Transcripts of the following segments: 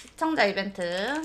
시청자 이벤트.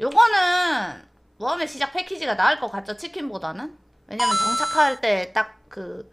요거는 웜의 시작 패키지가 나을 것 같죠? 치킨보다는? 왜냐면 정착할 때 딱 그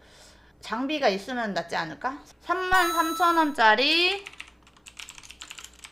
장비가 있으면 낫지 않을까? 33,000원짜리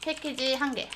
패키지 한 개.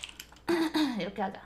이렇게 하자.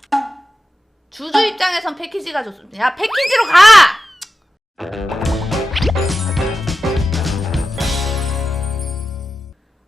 주주 입장에선 패키지가 좋습니다. 야, 패키지로 가!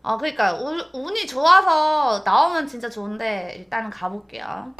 아, 그러니까 운, 운이 좋아서 나오면 진짜 좋은데 일단은 가볼게요.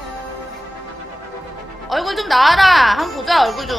얼굴 좀 나와라. 한번 보자 얼굴 좀.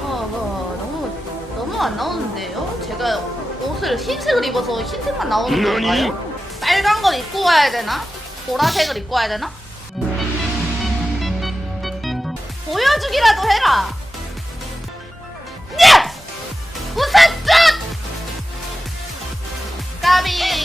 어, 뭐 너무 너무 안 나오는데요? 제가 옷을 흰색을 입어서 흰색만 나오는 건가요? 빨간 걸 입고 와야 되나? 보라색을 입고 와야 되나? 보여주기라도 해라.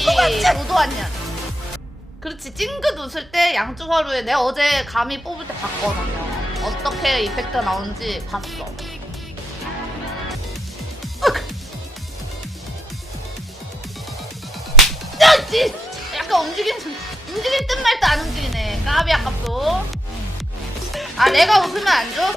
까비 도도한년 그렇지. 찡긋 웃을 때 양쪽 하루에 내가 어제 감히 뽑을 때 봤거든요 어떻게 이펙트가 나오는지 봤어! 야, 씨! 약간 움직이는 움직일 듯 말 듯 안 움직이네. 까비 아깝소 아 내가 웃으면 안 줘?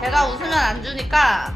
제가 웃으면 안 주니까.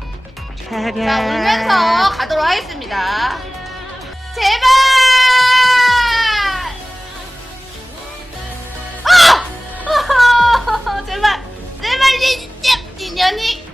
자 울면서 가도록 하겠습니다 제발! 아! 제발! 제발 이 이- 인연이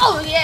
어우 예.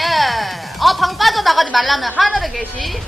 어방 빠져 나가지 말라는 하늘에 계시.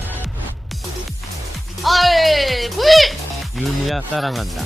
어이 불 율무야 따랑한다.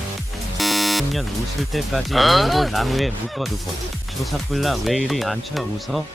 10년 웃을 때까지 있는 걸 나무에 묶어두고 조사뿔라 왜 이리 안쳐 웃어?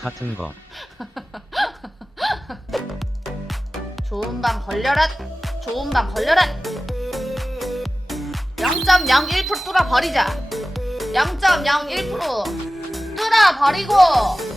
같은 거. 좋은 밤 걸려라. 좋은 밤 걸려라. 0.01% 뚫어 버리자. 0.01% 뚫어 버리고 아이고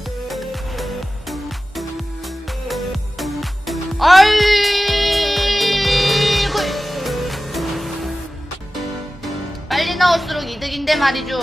이득인데 말이죠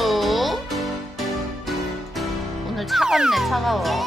오늘 차갑네 차가워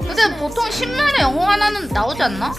근데 보통 10만에 영웅 하나는 나오지 않나?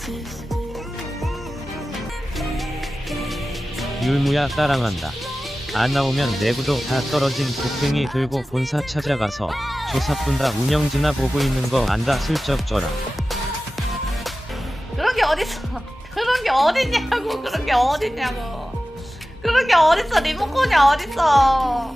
율무야 따랑한다. 안 나오면 내구도 다 떨어진 곡괭이 들고 본사 찾아가서 조사뿐다 운영진아 보고 있는 거 안다 슬쩍 쪄라. 그런 게 어딨어 그런 게 어딨냐고 그런 게 어딨냐고 그런 게 어딨어. 리모컨이 어딨어.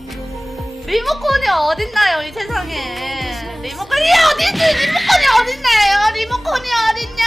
리모컨이 어딨나요 이 세상에? 리모컨이 어딨지? 리모컨이 어딨나요? 리모컨이 어딨냐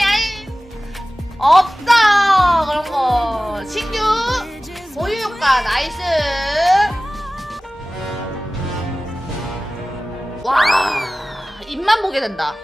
야이. 없어 그런 거. 신규 보유 효과 나이스. 와 입만 보게 된다.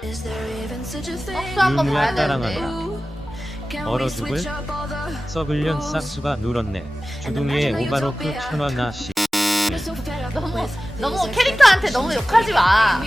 박수 한번 율무야 봐야 되는데. 얼어 죽을 썩을년 싹수가 눌었네. 주둥이에 오바로크 천원나 씨. 너무 너무 캐릭터한테 너무 욕하지 마.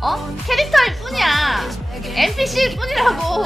어? 캐릭터일 뿐이야. NPC일 뿐이라고.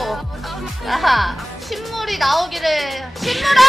야, 신물이 나오기를 신물아!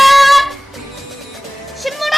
신물아!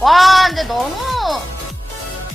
와, 근데 너무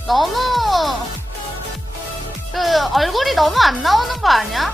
너무 그 얼굴이 너무 안 나오는 거 아니야?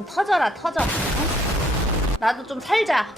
좀 터져라 터져. 응? 나도 좀 살자.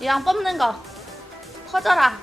이왕 뽑는 거. 터져라.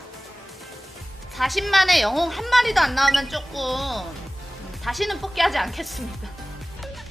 40만의 영웅 한 마리도 안 나오면 조금 음, 다시는 뽑기 하지 않겠습니다.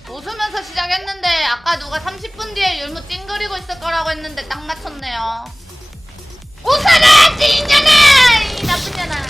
웃으면서 시작했는데 아까 누가 30분 뒤에 율무 찡그리고 있을 거라고 했는데 딱 맞췄네요. 웃어라 찐년아! 이 나쁜 년아.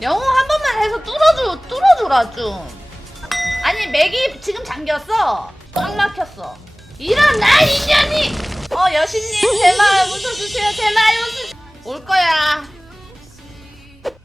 영웅 한 번만 해서 뚫어줘 뚫어줘라 좀. 아니 맥이 지금 잠겼어 꽉 막혔어. 일어나 인연이! 어 여신님 제발 웃어주세요. 제발 웃어 올 거야.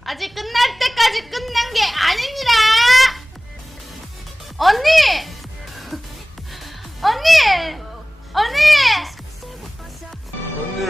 아직 끝날 때까지 끝난 게 아닙니다. 언니! 언니! 언니! 언니,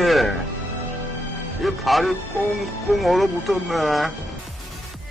이 발이 꽁꽁 얼어붙었네.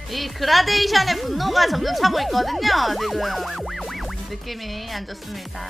이 그라데이션의 분노가 점점 차고 있거든요 지금 느낌이 안 좋습니다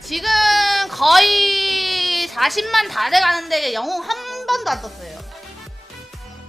지금 거의 40만 다 돼가는데 영웅 한 번도 안 떴어요.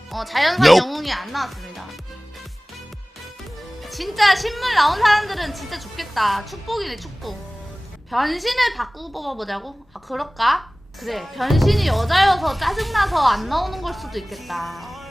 어 자연산 Nope. 영웅이 안 나왔습니다. 진짜 신물 나온 사람들은 진짜 좋겠다. 축복이네 축복. 변신을 바꾸고 뽑아보자고? 아 그럴까? 그래 변신이 여자여서 짜증나서 안 나오는 걸 수도 있겠다.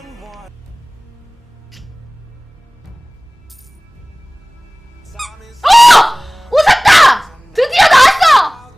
어! 오셨다! 드디어 나왔어!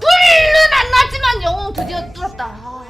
뿔은 안 나왔지만 영웅 드디어 뚫었다. 아,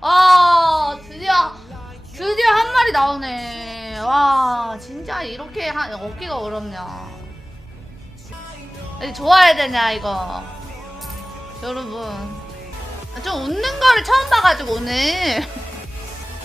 아 드디어 드디어 한 마리 나오네. 와 진짜 이렇게 하, 얻기가 어렵냐. 좋아야 되냐 이거. 여러분 좀 웃는 거를 처음 봐가지고 오늘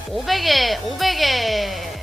500에 500에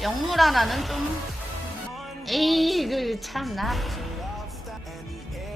영물 하나는 좀 에이 그 참나.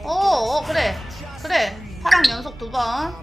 오, 오 그래. 그래. 파랑 연속 두번.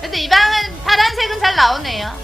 근데 이 방은 파란색은 잘 나오네요.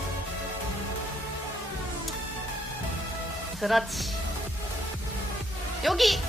그렇지. 여기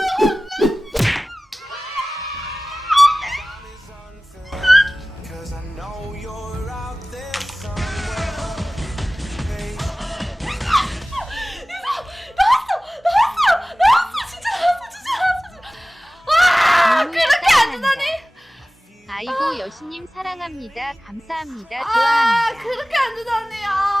사랑합니다. 감사합니다. 좋아합니다. 아, 그렇게 안 되다니. 아,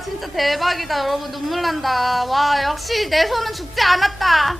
아, 진짜 대박이다. 여러분, 눈물 난다. 와, 역시 내 손은 죽지 않았다.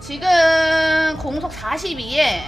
지금 공속 42에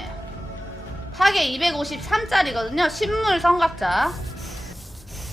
타겟 253짜리거든요. 신물 성각자.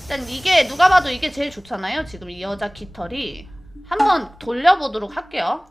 일단 이게 누가 봐도 이게 제일 좋잖아요. 지금 이 여자 깃털이. 한번 돌려보도록 할게요.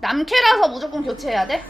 남캐라서 무조건 교체해야 돼?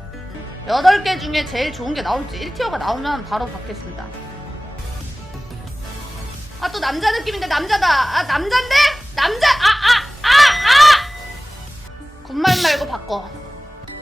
8개 중에 제일 좋은 게 나올지 1티어가 나오면 바로 받겠습니다. 아 또 남자 느낌인데 남자다. 아 남잔데? 남자 아아아 아! 군말 말고 바꿔.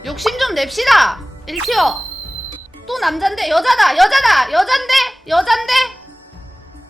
욕심 좀 냅시다. 1티어. 또 남잔데 여자다. 여자다. 여잔데? 여잔데?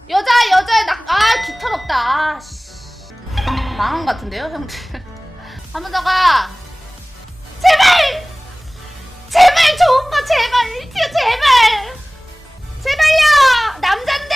여자 여자 낙아 깃털 없다. 아 씨. 망한 것 같은데요, 형들. 한 번 더 가. 제발! 제발 좋은 거 제발 1티어 제발! 제발요! 남잔데!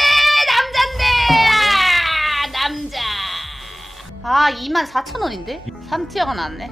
아, 24,000원인데? 3티어가 나왔네.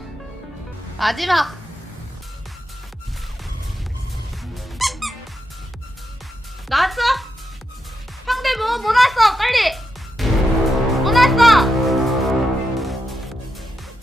마지막! 나왔어? 형들 뭐, 뭐 나왔어? 빨리! 뭐 나왔어?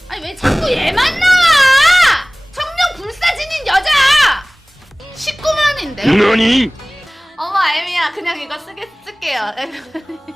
아니, 왜 자꾸 얘만 나와! 청룡 불사지닌 여자! 19만인데? 너니? 어머 에미야 그냥 이거 쓰게 쓸게요.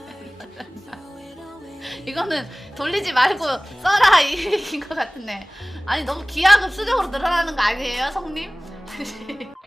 이거는 돌리지 말고 써라 이인 것 같은데. 아니 너무 기하급 수적으로 늘어나는 거 아니에요, 성님?